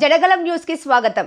జడగలం న్యూస్కి స్వాగతం.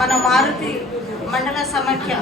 మన మారుతి మండల సమాఖ్య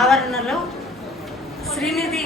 ఆవరణలో శ్రీనిధి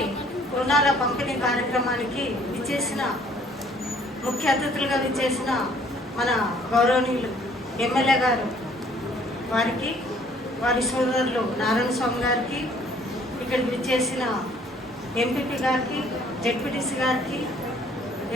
రుణాల పంపిణీ కార్యక్రమానికి విచ్చేసిన ముఖ్య అతిథులుగా విచ్చేసిన మన గౌరవనీయులు ఎమ్మెల్యే గారు వారికి వారి సోదరులు నారాయణ స్వామి గారికి ఇక్కడికి విచ్చేసిన ఎంపీపీ గారికి జడ్పీటీసీ గారికి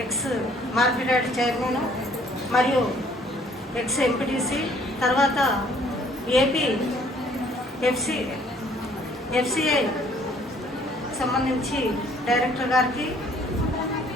ఎక్స్ మార్కెట్ యార్డ్ చైర్మన్ మరియు ఎక్స్ ఎంపీటీసీ తర్వాత ఏపీ ఎఫ్సి ఎఫ్సిఐ సంబంధించి డైరెక్టర్ గారికి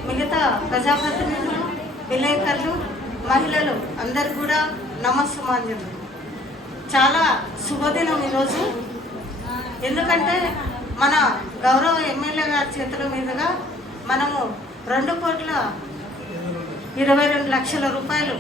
మిగతా ప్రజాప్రతినిధులు విలేకరులు మహిళలు అందరు కూడా నమస్సుమాంజలు. చాలా శుభదినం ఈరోజు. ఎందుకంటే మన గౌరవ ఎమ్మెల్యే గారి చేతుల మీదుగా మనము రెండు కోట్ల ఇరవై రెండు లక్షల రూపాయలు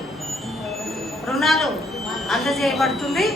రుణాలు అందజేయబడుతుంది.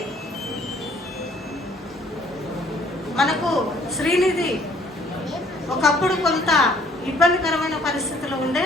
మనకు శ్రీనిధి ఒకప్పుడు కొంత ఇబ్బందికరమైన పరిస్థితులు ఉండే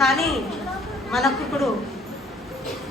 కానీ మనకు ఇప్పుడు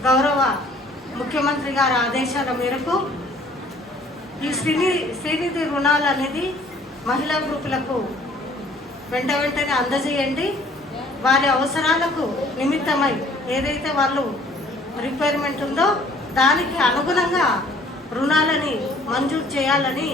గౌరవ ముఖ్యమంత్రి గారి ఆదేశాల మేరకు ఈ శ్రీని శ్రీనిధి రుణాలు అనేది మహిళా గ్రూపులకు వెంట వెంటనే అందజేయండి. వారి అవసరాలకు నిమిత్తమై ఏదైతే వాళ్ళు రిక్వైర్మెంట్ ఉందో దానికి అనుగుణంగా రుణాలని మంజూరు చేయాలని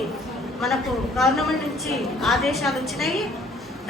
మనకు గవర్నమెంట్ నుంచి ఆదేశాలు వచ్చినాయి.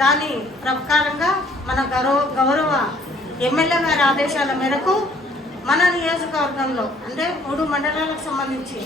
దాని ప్రకారంగా మన గౌరవ గౌరవ ఎమ్మెల్యే గారి ఆదేశాల మేరకు మన నియోజకవర్గంలో అంటే మూడు మండలాలకు సంబంధించి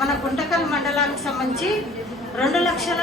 మన గుంటకల్ మండలానికి సంబంధించి రెండు లక్షల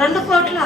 రెండు కోట్ల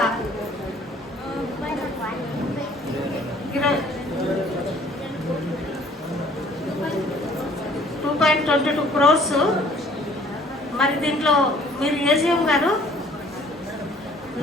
ఇరవై two point twenty two crores. మరి దీంట్లో మీరు ఏసీఎం గారు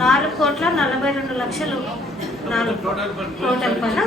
నాలుగు కోట్ల నలభై రెండు లక్షలు. నాలుగు టోటల్ పైన.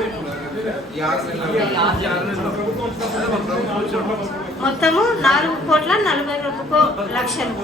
మొత్తము నాలుగు కోట్ల నలభై రెండు లక్షలు.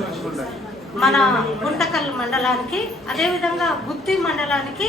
మన గుంటకల్ మండలానికి అదేవిధంగా గుత్తి మండలానికి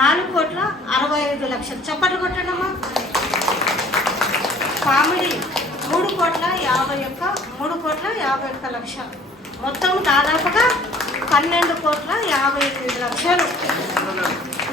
నాలుగు కోట్ల అరవై ఐదు లక్షలు. చప్పట్లు కొట్టడమ్మా. కామెడీ. మూడు కోట్ల యాభై ఒక్క మూడు కోట్ల యాభై ఒక్క లక్ష మొత్తం దాదాపుగా పన్నెండు కోట్ల యాభై ఎనిమిది లక్షలు.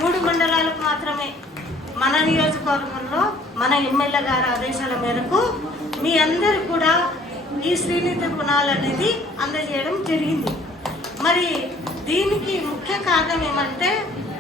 మూడు మండలాలకు మాత్రమే. మన నియోజకవర్గంలో మన ఎమ్మెల్యే గారి ఆదేశాల మేరకు మీ అందరు కూడా ఈ శ్రీనిధ గుణాలు అనేది అందజేయడం జరిగింది. మరి దీనికి ముఖ్య కారణం ఏమంటే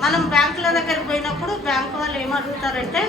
మనం బ్యాంకుల దగ్గర పోయినప్పుడు బ్యాంకు వాళ్ళు ఏమడుగుతారంటే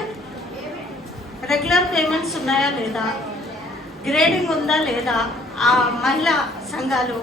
రెగ్యులర్ పేమెంట్స్ ఉన్నాయా లేదా? గ్రేడింగ్ ఉందా లేదా? ఆ మహిళా సంఘాలు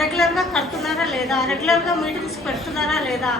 రెగ్యులర్గా కడుతున్నారా లేదా? రెగ్యులర్గా మీటింగ్స్ పెడుతున్నారా లేదా?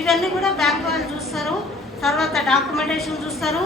ఇవన్నీ కూడా బ్యాంక్ వాళ్ళు చూస్తారు. తర్వాత డాక్యుమెంటేషన్ చూస్తారు.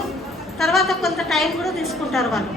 తర్వాత కొంత టైం కూడా తీసుకుంటారు వాళ్ళు.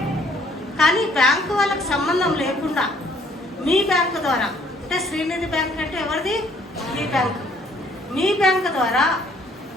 కానీ బ్యాంకు వాళ్ళకి సంబంధం లేకుండా మీ బ్యాంకు ద్వారా అంటే శ్రీనిధి బ్యాంక్ అంటే ఎవరిది? మీ బ్యాంక్. మీ బ్యాంక్ ద్వారా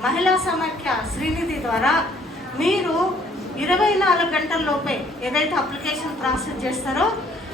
మహిళా సమాఖ్య శ్రీనిధి ద్వారా మీరు ఇరవై నాలుగు గంటల లోపే ఏదైతే అప్లికేషన్ ప్రాసెస్ చేస్తారో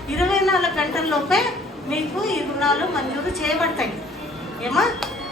ఇరవై నాలుగు గంటల లోపే మీకు ఈ రుణాలు మంజూరు చేయబడతాయి. ఏమా?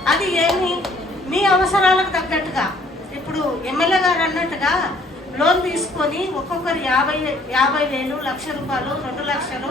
అది ఏమి? మీ అవసరాలకు తగ్గట్టుగా. ఇప్పుడు ఎమ్మెల్యే గారు అన్నట్టుగా లోన్ తీసుకొని ఒక్కొక్కరు యాభై యాభై వేలు లక్ష రూపాయలు రెండు లక్షలు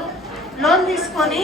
లోన్ తీసుకొని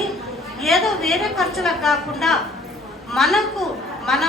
ఏదో వేరే ఖర్చులకు కాకుండా మనకు మన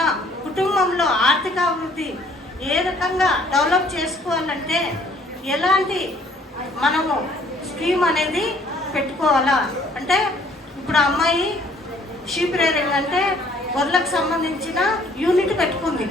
కుటుంబంలో ఆర్థిక అభివృద్ధి ఏ రకంగా డెవలప్ చేసుకోవాలంటే ఎలాంటి మనము స్కీమ్ అనేది పెట్టుకోవాలా? అంటే ఇప్పుడు అమ్మాయి షీప్ రేరింగ్ అంటే గొర్రెలకు సంబంధించిన యూనిట్ పెట్టుకుంది.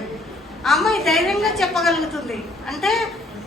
అమ్మాయి ధైర్యంగా చెప్పగలుగుతుంది. అంటే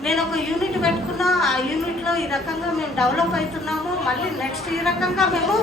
నేను ఒక యూనిట్ పెట్టుకున్నా ఆ యూనిట్లో ఈ రకంగా మేము డెవలప్ అవుతున్నాము మళ్ళీ నెక్స్ట్ ఈ రకంగా మేము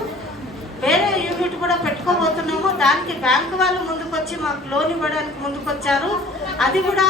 వేరే యూనిట్ కూడా పెట్టుకోబోతున్నాము. దానికి బ్యాంక్ వాళ్ళు ముందుకొచ్చి మాకు లోన్ ఇవ్వడానికి ముందుకొచ్చారు. అది కూడా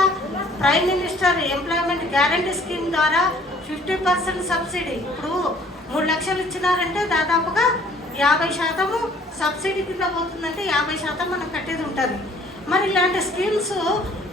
prime minister employment guarantee scheme ద్వారా ఫిఫ్టీ పర్సెంట్ సబ్సిడీ ఇప్పుడు మూడు లక్షలు ఇచ్చినారంటే దాదాపుగా యాభై శాతము సబ్సిడీ కింద పోతుందంటే యాభై శాతం మనం కట్టేది ఉంటుంది. మరి ఇలాంటి స్కీమ్స్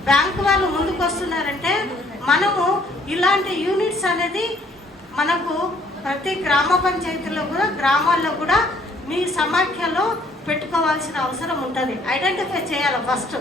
బ్యాంక్ వాళ్ళు ముందుకు వస్తున్నారంటే మనము ఇలాంటి యూనిట్స్ అనేది మనకు ప్రతి గ్రామ పంచాయతీలో కూడా గ్రామాల్లో కూడా మీ సమాఖ్యలో పెట్టుకోవాల్సిన అవసరం ఉంటుంది. ఐడెంటిఫై చేయాలి ఫస్ట్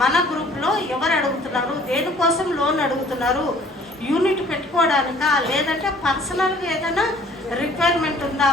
మన గ్రూప్లో ఎవరు అడుగుతున్నారు? దేనికోసం లోన్ అడుగుతున్నారు? యూనిట్ పెట్టుకోవడానికా? లేదంటే పర్సనల్గా ఏదైనా రిక్వైర్మెంట్ ఉందా?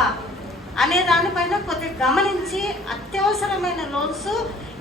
అనే దానిపైన కొద్దిగా గమనించి అత్యవసరమైన లోన్స్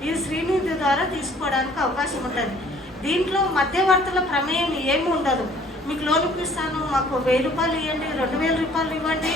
ఈ శ్రీనిధి ద్వారా తీసుకోవడానికి అవకాశం ఉంటుంది. దీంట్లో మధ్యవర్తుల ప్రమేయం ఏమి ఉండదు. మీకు లోన్ ఇప్పిస్తాను మాకు వెయ్యి రూపాయలు ఇవ్వండి రెండు వేల రూపాయలు ఇవ్వండి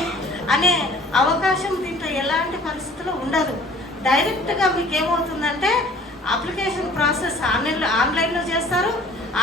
అనే అవకాశం దీంట్లో ఎలాంటి పరిస్థితులు ఉండదు. డైరెక్ట్గా మీకు ఏమవుతుందంటే అప్లికేషన్ ప్రాసెస్ ఆన్లైన్లో ఆన్లైన్లో చేస్తారు.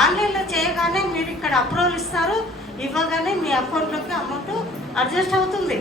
ఆన్లైన్లో చేయగానే మీరు ఇక్కడ అప్రూవల్ ఇస్తారు. ఇవ్వగానే మీ అకౌంట్లోకి అమౌంట్ అడ్జస్ట్ అవుతుంది.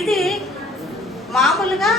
ఇది మామూలుగా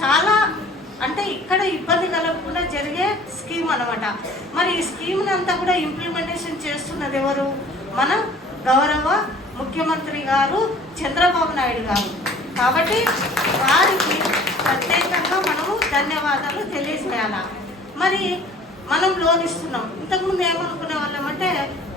చాలా అంటే ఇక్కడ ఇబ్బంది కలగకుండా జరిగే స్కీమ్ అనమాట మరి ఈ స్కీమ్ని అంతా కూడా ఇంప్లిమెంటేషన్ చేస్తున్నది ఎవరు? మన గౌరవ ముఖ్యమంత్రి గారు చంద్రబాబు నాయుడు గారు. కాబట్టి వారికి ప్రత్యేకంగా మనము ధన్యవాదాలు తెలియజేయాలా. మరి మనం లోన్ ఇస్తున్నాం. ఇంతకుముందు ఏమనుకునే వాళ్ళం అంటే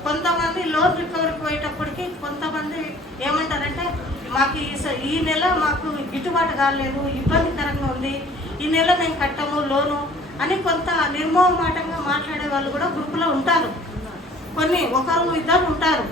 కొంతమంది లోన్ రికవరీ పోయేటప్పటికి కొంతమంది ఏమంటారంటే మాకు ఈ స- ఈ నెల మాకు గిట్టుబాటు కాలేదు ఇబ్బందికరంగా ఉంది ఈ నెల మేము కట్టము లోను అని కొంత నిర్మోహమాటంగా మాట్లాడే వాళ్ళు కూడా గ్రూపులో ఉంటారు. కొన్ని ఒకరు ఇద్దరు ఉంటారు.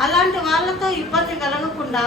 అలాంటి వాళ్ళతో ఇబ్బంది కలగకుండా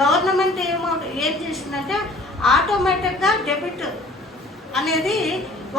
గవర్నమెంట్ ఏమో ఏం చేసిందంటే ఆటోమేటిక్గా డెబిట్ అనేది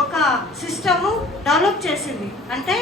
ఒక సిస్టము డెవలప్ చేసింది. అంటే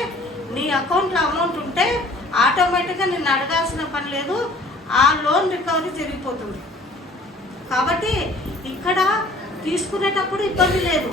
నీ అకౌంట్లో అమౌంట్ ఉంటే ఆటోమేటిక్గా నేను అడగాల్సిన పని లేదు ఆ లోన్ రికవరీ జరిగిపోతుంది. కాబట్టి ఇక్కడ తీసుకునేటప్పుడు ఇబ్బంది లేదు.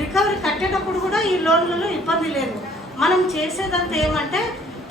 రికవరీ కట్టేటప్పుడు కూడా ఈ లోన్లలో ఇబ్బంది లేదు. మనం చేసేదంతా ఏమంటే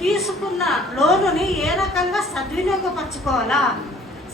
తీసుకున్న లోనుని ఏ రకంగా సద్వినియోగపరచుకోవాలా?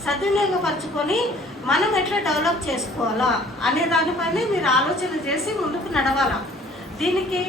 సద్వినియోగపరచుకొని మనం ఎట్లా డెవలప్ చేసుకోవాలా అనే దానిపైనే మీరు ఆలోచన చేసి ముందుకు నడవాలా. దీనికి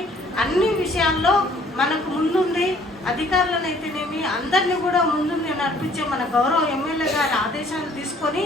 అన్ని విషయాల్లో మనకు ముందుండి అధికారులను అయితేనేమి అందరినీ కూడా ముందుండి నడిపించే మన గౌరవ ఎమ్మెల్యే గారి ఆదేశాలు తీసుకొని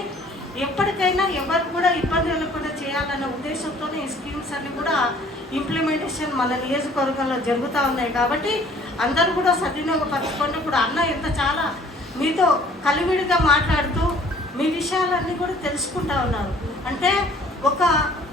ఎప్పటికైనా ఎవరు కూడా ఇబ్బంది లేకుండా చేయాలనే ఉద్దేశంతోనే ఈ స్కీమ్స్ అన్ని కూడా ఇంప్లిమెంటేషన్ మన నియోజకవర్గంలో జరుగుతూ ఉన్నాయి కాబట్టి అందరూ కూడా సద్వినియోగపరచుకోండి ఇప్పుడు అన్న ఎంత చాలా మీతో కలివిడిగా మాట్లాడుతూ మీ విషయాలన్నీ కూడా తెలుసుకుంటా ఉన్నారు. అంటే ఒక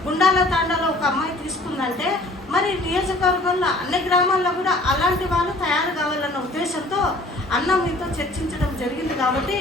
గుండాల తాండాలో ఒక అమ్మాయి తీసుకుందంటే మరి నియోజకవర్గంలో అన్ని గ్రామాల్లో కూడా అలాంటి వాళ్ళు తయారు కావాలన్న ఉద్దేశంతో అన్న మీతో చర్చించడం జరిగింది కాబట్టి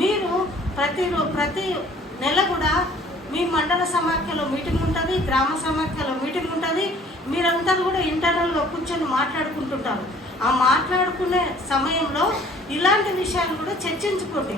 మీరు ప్రతి ప్రతి నెల కూడా మీ మండల సమాఖ్యలో మీటింగ్ ఉంటుంది గ్రామ సమాఖ్యలో మీటింగ్ ఉంటుంది మీరంతా కూడా ఇంటర్నల్గా కూర్చొని మాట్లాడుకుంటుంటారు. ఆ మాట్లాడుకునే సమయంలో ఇలాంటి విషయాలు కూడా చర్చించుకోండి.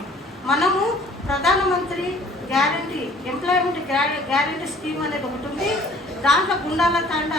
మనము ప్రధానమంత్రి గ్యారంటీ ఎంప్లాయ్మెంట్ గ్యారంటీ స్కీమ్ అనేది ఒకటి ఉంది. దాంట్లో గుండాల తాండ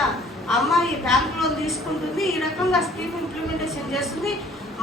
అమ్మాయి బ్యాంక్ లోన్ తీసుకుంటుంది. ఈ రకంగా స్కీమ్ ఇంప్లిమెంటేషన్ చేస్తుంది.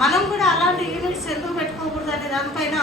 మనం కూడా అలాంటి యూనిట్స్ ఎందుకు పెట్టుకోకూడదు అనే దానిపైన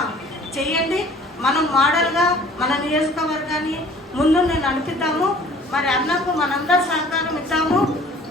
చేయండి మనం మోడల్గా మన నియోజకవర్గాన్ని ముందు నేను నడిపిద్దాము. మరి అన్నకు మనందరూ సహకారం ఇద్దాము.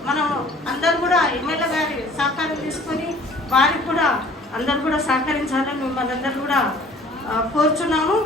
మనం అందరూ కూడా ఎమ్మెల్యే గారి సహకారం తీసుకొని వారికి కూడా అందరు కూడా సహకరించాలని మిమ్మల్ని అందరూ కూడా కోరుచున్నాము.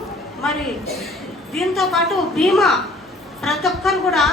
మరి దీంతో పాటు బీమా ప్రతి ఒక్కరు కూడా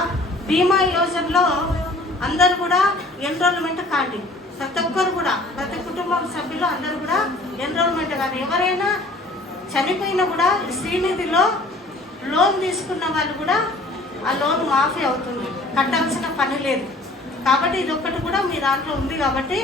బీమా యోజనలో అందరూ కూడా ఎన్రోల్మెంట్ కాండి ప్రతి ఒక్కరు కూడా ప్రతి కుటుంబం సభ్యులు అందరూ కూడా ఎన్రోల్మెంట్ కానీ ఎవరైనా చనిపోయినా కూడా శ్రీనిధిలో లోన్ తీసుకున్న వాళ్ళు కూడా ఆ లోన్ మాఫీ అవుతుంది. కట్టాల్సిన పని లేదు. కాబట్టి ఇది ఒక్కటి కూడా మీ దాంట్లో ఉంది కాబట్టి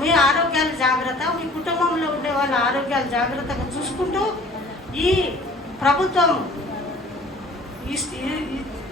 మీ ఆరోగ్యాలు జాగ్రత్త మీ కుటుంబంలో ఉండే వాళ్ళ ఆరోగ్యాలు జాగ్రత్తగా చూసుకుంటూ ఈ ప్రభుత్వం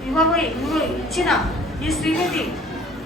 ఇవ్వబోయి ఇచ్చిన ఈ శ్రీనిధి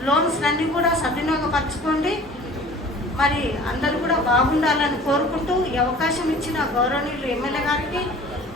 లోన్స్ అన్నీ కూడా సద్వినియోగపరచుకోండి. మరి అందరూ కూడా బాగుండాలని కోరుకుంటూ ఈ అవకాశం ఇచ్చిన గౌరవనీయులు ఎమ్మెల్యే గారికి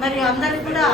మరి అందరికి కూడా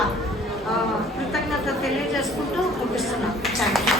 కృతజ్ఞత తెలియజేసుకుంటూ ముగిస్తున్నాం థ్యాంక్ యూ